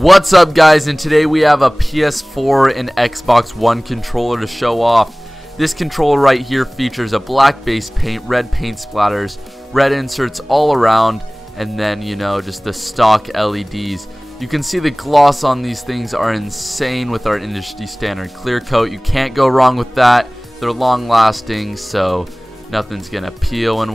What's up guys and today we have a PS4 and Xbox One controller to show off. This controller right here features a black base paint, red paint splatters, red inserts all around, and then you know just the stock LEDs. You can see the gloss on these things are insane with our industry standard clear coat. You can't go wrong with that. They're long lasting so nothing's gonna peel and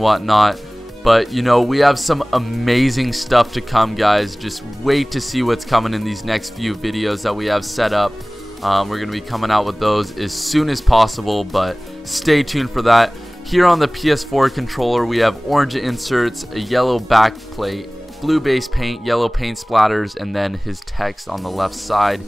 whatnot. But, you know, we have some amazing stuff to come, guys. Just wait to see what's coming in these next few videos that we have set up. Um, we're going to be coming out with those as soon as possible, but stay tuned for that. Here on the PS4 controller, we have orange inserts, a yellow back plate, blue base paint, yellow paint splatters, and then his text on the left side.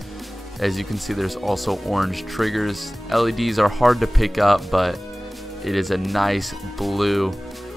As you can see, there's also orange triggers. LEDs are hard to pick up, but it is a nice blue.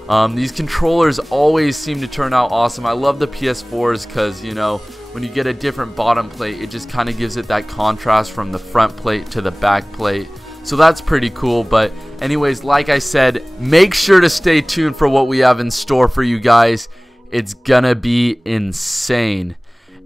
Um, these controllers always seem to turn out awesome. I love the PS4s because, you know, when you get a different bottom plate, it just kind of gives it that contrast from the front plate to the back plate. So that's pretty cool. But anyways, like I said, make sure to stay tuned for what we have in store for you guys. It's gonna be insane.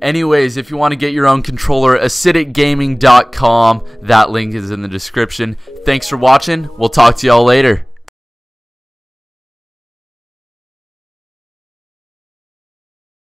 Anyways, if you want to get your own controller, acidicgaming.com. That link is in the description. Thanks for watching. We'll talk to y'all later.